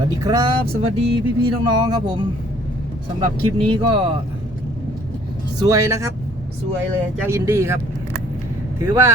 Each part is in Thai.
วัสดีครับ สวัสดีพี่ๆน้องๆครับผมสำหรับคลิปนี้ก็สวยแล้วครับ สวยเลยเจ้าอินดี้ครับ ถือว่า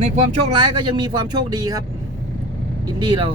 ในความโชคร้ายก็ยังมีความโชคดีครับ อินดี้เรา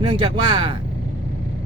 เนื่องจากว่า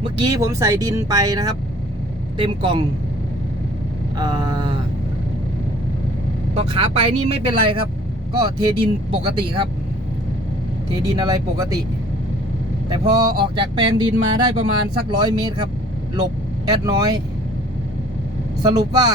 เมื่อกี้ผมใส่ดินไปนะครับ เต็มกล่องอต่อขาไปนี่ไม่เป็นไรครับ ก็เทดินปกติครับ เทดินอะไรปกติ แต่พอออกจากแปลงดินมาได้ประมาณสักร้อยเมตรครับ หลบแอดน้อย สรุปว่า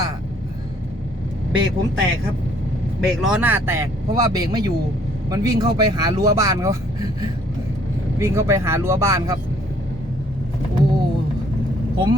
เบรกผมแตกครับ เบรกล้อหน้าแตก เพราะว่าเบรกไม่อยู่ มันวิ่งเข้าไปหารั้วบ้านเขาวิ่งเข้าไปหารั้วบ้านครับโอ้ผม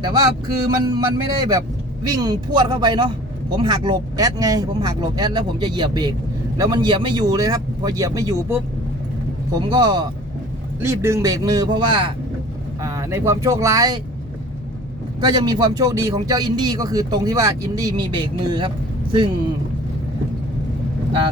แต่ว่าคือมันมันไม่ได้แบบวิ่งพวดเข้าไปเนาะผมหักหลบแอดไง ผมหักหลบแอดแล้วผมจะเหยียบเบรกแล้วมันเหยียบไม่อยู่เลยครับ พอเหยียบไม่อยู่ปุ๊บ ผมก็รีบดึงเบรกมือเพราะว่าในความโชคร้าย ก็ยังมีความโชคดีของเจ้าอินดี้ก็คือตรงที่ว่าอินดี้มีเบรกมือครับ ซึ่ง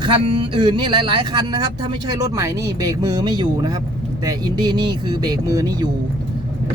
คันอื่นนี่หลาย ๆ คันนะครับ ถ้าไม่ใช่รถใหม่นี่เบรกมือไม่อยู่นะครับ แต่อินดี้นี่คือเบรกมือนี่อยู่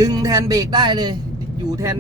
ดึงแทนเบรกได้เลย อยู่แทน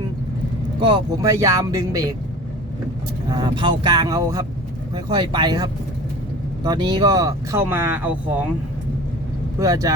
ก็ผมพยายามดึงเบรกเผากลางเอาครับ ค่อย ๆ ไปครับ ตอนนี้ก็เข้ามาเอาของ เพื่อจะ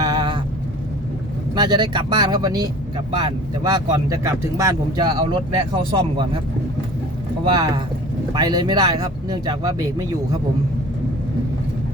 น่าจะได้กลับบ้านครับวันนี้กลับบ้าน แต่ว่าก่อนจะกลับถึงบ้านผมจะเอารถแวะเข้าซ่อมก่อนครับ เพราะว่าไปเลยไม่ได้ครับ เนื่องจากว่าเบรกไม่อยู่ครับผม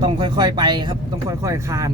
ต้องค่อยๆไปครับ ต้องค่อยๆคาน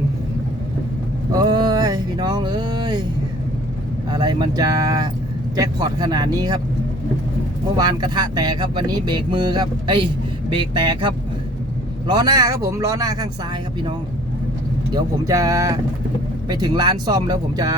เอ้ยพี่น้องเอ้ยอะไรมันจะแจ็คพอตขนาดนี้ครับ เมื่อวานกระทะแตกครับ วันนี้เบรกมือครับ เอ้ยเบรกแตกครับล้อหน้าครับผมล้อหน้าข้างซ้ายครับพี่น้อง ดี๋ยวผมจะไปถึงร้านซ่อมแล้วผมจะ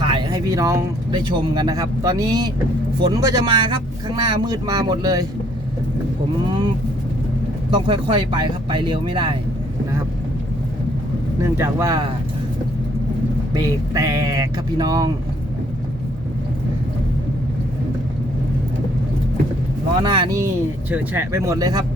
ถ่ายให้พี่น้องได้ชมกันนะครับ ตอนนี้ฝนก็จะมาครับข้างหน้ามืดมาหมดเลย ผมต้องค่อยๆไปครับไปเร็วไม่ได้นะครับ เนื่องจากว่าเบรกแตกครับพี่น้องล้อหน้านี่เฉอะแฉะไปหมดเลยครับ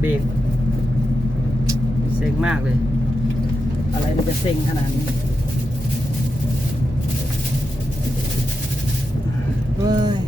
เบรก เซ็งมากเลย อะไรมันจะเซ็งขนาดนี้เฮ้ย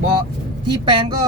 เบาะที่แปลงก็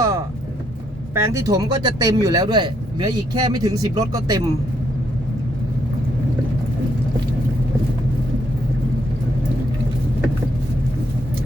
แปลงที่ถมก็จะเต็มอยู่แล้วด้วย เหลืออีกแค่ไม่ถึงสิบรถก็เต็ม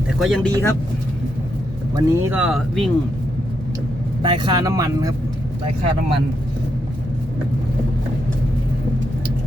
แต่ก็ยังดีครับ วันนี้ก็วิ่ง ได้ค่าน้ำมันครับ ได้ค่าน้ำมัน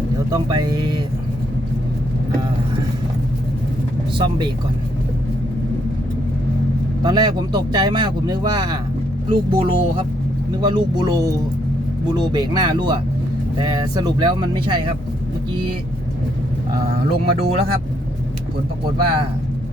เดี๋ยวต้องไปซ่อมเบรกก่อน ตอนแรกผมตกใจมากผมนึกว่าลูกบูโรครับ นึกว่าลูกบูโรบูโรเบรกหน้ารั่ว แต่สรุปแล้วมันไม่ใช่ครับ เมื่อกี้ลงมาดูแล้วครับ ผลปรากฏว่า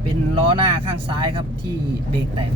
เป็นล้อหน้าข้างซ้ายครับที่เบรกแตก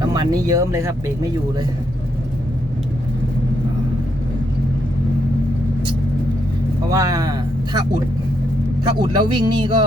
น้ำมันนี่เยิ้มเลยครับ เบรกไม่อยู่เลย เพราะว่าถ้าอุด ถ้าอุดแล้ววิ่งนี่ก็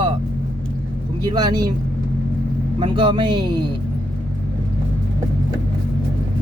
ผมคิดว่านี่ มันก็ไม่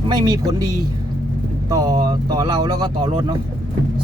ไม่มีผลดี ต่อต่อเราแล้วก็ต่อรถเนาะ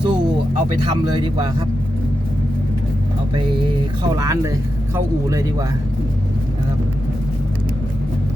สู้เอาไปทำเลยดีกว่าครับ เอาไปเข้าร้านเลย เข้าอู่เลยดีกว่า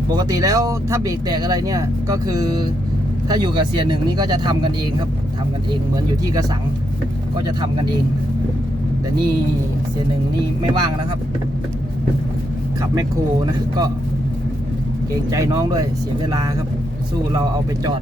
ปกติแล้วถ้าเบรกแตกอะไรเนี่ยก็คือถ้าอยู่กับเสียหนึ่งนี่ก็จะทำกันเองครับทำกันเองเหมือนอยู่ที่กระสังก็จะทำกันเอง แต่นี่เสียหนึ่งนี่ไม่ว่างแล้วครับ ขับแมคโครนะก็เกรงใจน้องด้วยเสียเวลาครับ สู้เราเอาไปจอด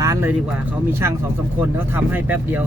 ร้านเลยดีกว่า เขามีช่างสองสามคนแล้วทำให้แป๊บเดียว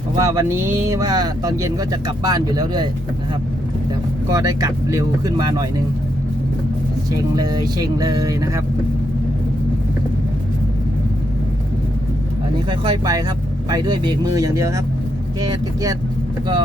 เพราะว่าวันนี้ว่าตอนเย็นก็จะกลับบ้านอยู่แล้วด้วยนะครับ ก็ได้กลับเร็วขึ้นมาหน่อยหนึง เชงเลยเชงเลยนะครับ อันนี้ค่อยๆไปครับ ไปด้วยเบรกมืออย่างเดียวครับแก๊สแก๊สก็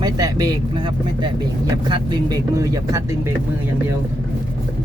ไม่แตะเบรกนะครับ ไม่แตะเบรกเหยียบคัดดึงเบรกมือเหยียบคัดดึงเบรกมืออย่างเดียว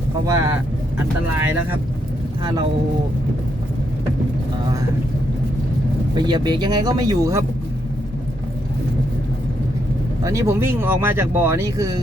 เพราะว่าอันตรายแล้วครับ ถ้าเราไปเหยียบเบรกยังไงก็ไม่อยู่ครับ อนนี้ผมวิ่งออกมาจากบ่อนี่คือ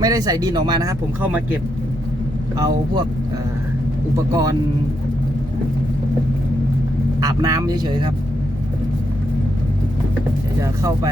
ไม่ได้ใส่ดินออกมานะครับ ผมเข้ามาเก็บเอาพวกอ,อุปกรณ์ อาบน้ำเฉยๆครับเดี๋ยวจะเข้าไป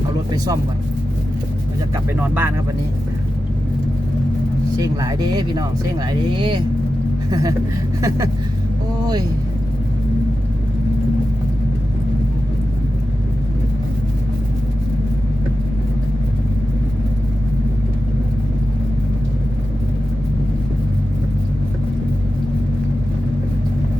เอารถไปซ่อมก่อนเราจะกลับไปนอนบ้านครับวันนี้เสียงหลายด้พี่น้องเสียงหลายด้โอ้ย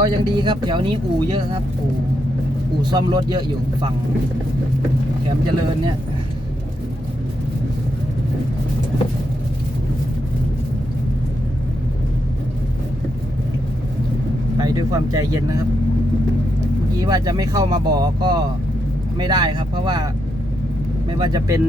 ก็ยังดีครับ แถวนี้อู่เยอะครับ อู่อู่ซ่อมรถเยอะอยู่ฝั่งแถมเจริญเนี่ยไปด้วยความใจเย็นนะครับเมื่อกี้ว่าจะไม่เข้ามาบ่อก็ไม่ได้ครับ เพราะว่าไม่ว่าจะเป็น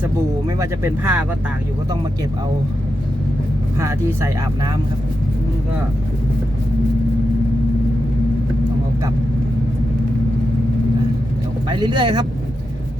สบู่ ไม่ว่าจะเป็นผ้าก็ตากอยู่ก็ต้องมาเก็บเอาผ้าที่ใส่อาบน้ำครับนี่ก็ ต้องเอากลับนะ เดี๋ยวไปเรื่อยๆครับ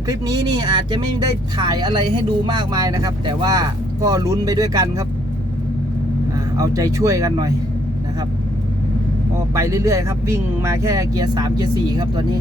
คลิปนี้นี่อาจจะไม่ได้ถ่ายอะไรให้ดูมากมายนะครับ แต่ว่าก็ลุ้นไปด้วยกันครับอเอาใจช่วยกันหน่อยนะครับก็ไปเรื่อยๆครับ วิ่งมาแค่เกียร์สามเกียร์สี่ครับตัวนี้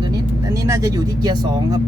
ตัวนี้อันนี้น่าจะอยู่ที่เกียร์สองครับ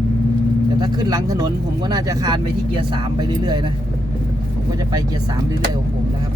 แต่ถ้าขึ้นหลังถนน ผมก็น่าจะคานไปที่เกียร์สามไปเรื่อยๆนะผมก็จะไปเกียร์สามเรื่อยๆของผมนะครับ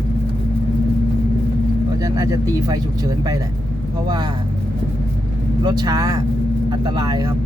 เพราะฉะนั้นอาจจะตีไฟฉุกเฉินไปแหละเพราะว่ารถช้า อันตรายครับ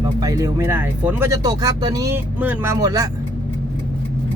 เราไปเร็วไม่ได้ ฝนก็จะตกครับตอนนี้มืดมาหมดแล้ว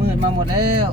มืดมาหมดแล้ว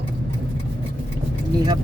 นี่ครับ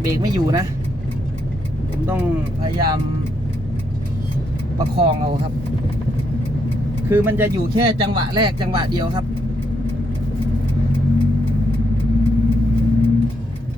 เบรกไม่อยู่นะ ผมต้องพยายามประคองเอาครับ คือมันจะอยู่แค่จังหวะแรกจังหวะเดียวครับ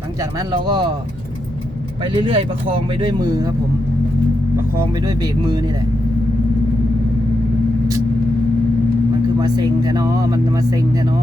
หลัง จากนั้นเราก็ไปเรื่อยๆ ประคองไปด้วยมือครับ ผม ประคองไปด้วยเบรกมือนี่แหละ มันคือมาเซ็งแท้เนอมันมาเซ็งแท้เนอ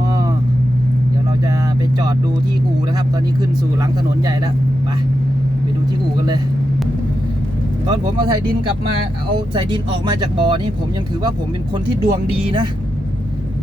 เดี๋ยวเราจะไปจอดดูที่อู่นะครับ ตอนนี้ขึ้นสู่หลังถนนใหญ่แล้วไปไปดูที่อู่กันเลย ตอนผมเอาใส่ดินกลับมาเอาใส่ดินออกมาจากบ่อนี่ผมยังถือว่าผมเป็นคนที่ดวงดีนะ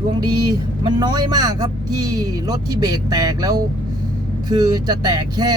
ดวงดีมันน้อยมากครับที่รถที่เบรกแตกแล้ว คือจะแตกแค่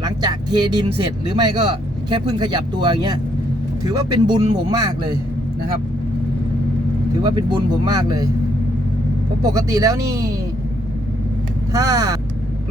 หลังจากเทดินเสร็จหรือไม่ก็แค่เพิ่งขยับตัวอย่างเงี้ยถือว่าเป็นบุญผมมากเลยนะครับ ถือว่าเป็นบุญผมมากเลยเพราะปกติแล้วนี่ ถ้า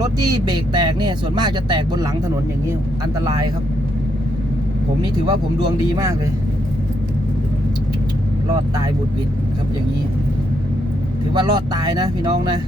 รถที่เบรกแตกเนี่ยส่วนมากจะแตกบนหลังถนนอย่างนี้อันตรายครับ ผมนี่ถือว่าผมดวงดีมากเลย รอดตายบุดบิดครับอย่างนี้ ถือว่ารอดตายนะพี่น้องนะ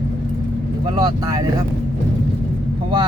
ถือว่ารอดตายเลยครับ เพราะว่า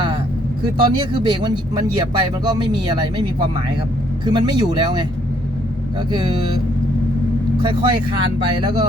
คือตอนนี้คือเบรกมันมันเหยียบไปมันก็ไม่มีอะไรไม่มีความหมายครับ คือมันไม่อยู่แล้วไง ก็คือ ค่อยๆคลานไปแล้วก็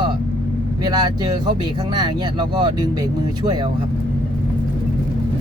เวลาเจอเขาเบรกข้างหน้าอย่างเงี้ยเราก็ดึงเบรกมือช่วยเอาครับ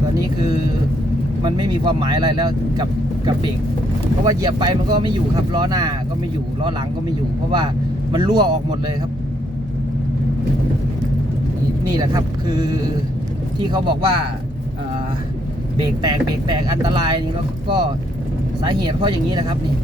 ตอนนี้คือมันไม่มีความหมายอะไรแล้วกับกับเบรกเพราะว่าเหยียบไปมันก็ไม่อยู่ครับล้อหน้าก็ไม่อยู่ล้อหลังก็ไม่อยู่ เพราะว่ามันรั่วออกหมดเลยครับ นี่แหละครับคือที่เขาบอกว่า เบรกแตกเบรกแตกอันตรายนี่ก็ก็สาเหตุเพราะอย่างนี้นะครับนี่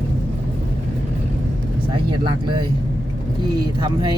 สาเหตุหลักเลย ที่ทำให้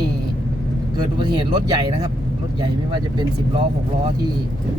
เกิดอุบัติเหตุรถใหญ่นะครับรถใหญ่ไม่ว่าจะเป็นสิบล้อหกล้อที่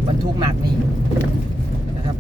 บรรทุกหนักนี่นะครับ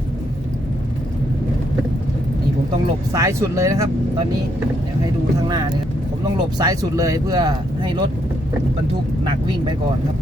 นี่ผมต้องหลบซ้ายสุดเลยนะครับ ตอนนี้เดี๋ยวให้ดูข้างหน้าเนี่ยผมต้องหลบซ้ายสุดเลยเพื่อให้รถบรรทุกหนักวิ่งไปก่อนครับ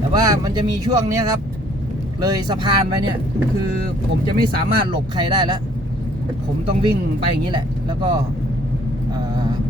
แต่ว่ามันจะมีช่วงเนี้ยครับ เลยสะพานไปเนี่ย คือผมจะไม่สามารถหลบใครได้แล้ว ผมต้องวิ่งไปอย่างนี้แหละ แล้วก็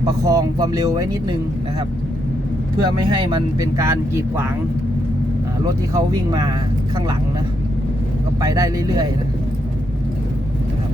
ประคองความเร็วไว้นิดนึงนะครับ เพื่อไม่ให้มันเป็นการกีดขวางรถที่เขาวิ่งมาข้างหลังนะ ก็ไปได้เรื่อยๆนะนะครับ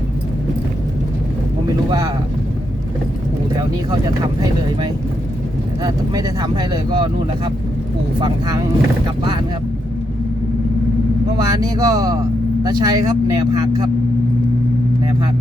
ผมไม่รู้ว่าอู่แถวนี้เขาจะทำให้เลยไหมถ้าไม่ได้ทำให้เลยก็นู่นแหละครับ อู่ฝั่งทางกลับบ้านครับ มื่อวานนี้ก็ตาชัยครับแหนบหักครับแหนบหัก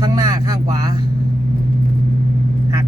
ข้างหน้าข้างขวา หัก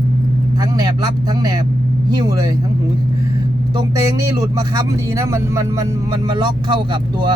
ทั้งแหนบรับทั้งแหนบหิ้วเลยทั้งหู ตรงเตงนี่หลุดมาค้ำดีนะ มันมันมันมันมาล็อกเข้ากับตัว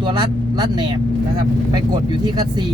ตัวรัดรัดแหนบนะครับ ไปกดอยู่ที่คัสซี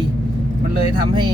มันเลยทำให้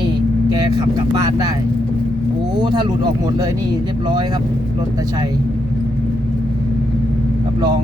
แกขับกลับบ้านได้ โอ้ ถ้าหลุดออกหมดเลยนี่เรียบร้อยครับ รถตะชัย รอง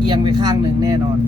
เอียงไปข้างหนึ่งแน่นอน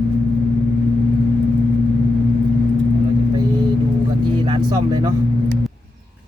เราจะไปดูกันที่ร้านซ่อมเลยเนาะ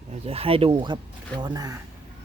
เราจะให้ดูครับล้อหน้า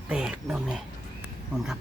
แตกนั่นไงนั่นครับ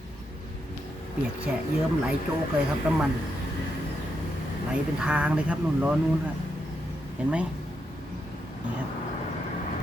เปียกแฉะเยิ้มไหลโจกเลยครับน้ำมัน ไหลเป็นทางเลยครับนุ่นล้อนู้นครับเห็นไหมนี่ครับ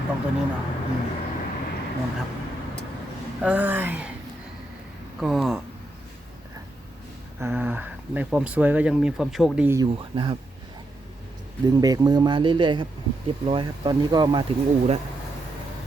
ตรงตัวนี้เนาะมนู่นครับ เอ้ยก็ ในความสวยก็ยังมีความโชคดีอยู่นะครับ ดึงเบรกมือมาเรื่อยๆครับ เรียบร้อยครับ ตอนนี้ก็มาถึงอู่แล้ว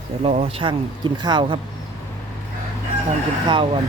เดี๋ยวรอช่างกินข้าวครับช่างกินข้าวก่อน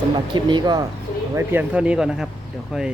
สำหรับคลิปนี้ก็เอาไว้เพียงเท่านี้ก่อนนะครับ เดี๋ยวค่อย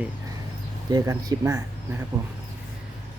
เจอกันคลิปหน้านะครับผม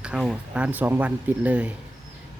เข้าร้านสองวันติดเลย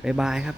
บ๊ายบายครับ